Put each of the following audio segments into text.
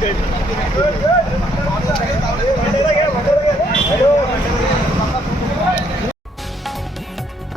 Thank you.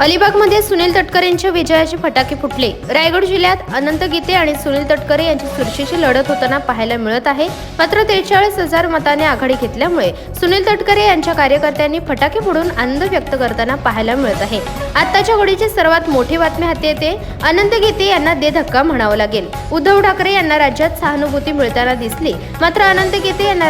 अलिबागमध्ये सुनील तटकरे यांच्या विजयाचे फटाके फुटले. रायगड जिल्ह्यात अनंत गीते आणि सुनील तटकरे यांची चुरशीची लढत होताना पाहायला मिळत आहे. मात्र त्रेचाळीस हजार मताने आघाडी घेतल्यामुळे सुनील तटकरे यांच्या कार्यकर्त्यांनी फटाके फोडून आनंद व्यक्त करताना पाहायला मिळत आहे. आत्ताच्या घडीची सर्वात मोठी बातमी हाती येते. अनंत गीते यांना दे धक्का म्हणावा लागेल. उद्धव ठाकरे यांना राज्यात सहानुभूती मिळताना दिसली. मात्र अनंत गीते यांना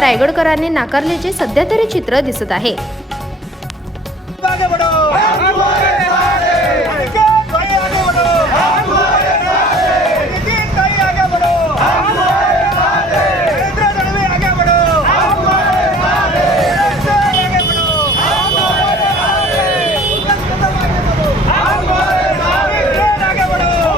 रायगडकरांनी नाकारल्याचे सध्या तरी चित्र दिसत आहे.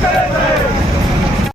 Let's go!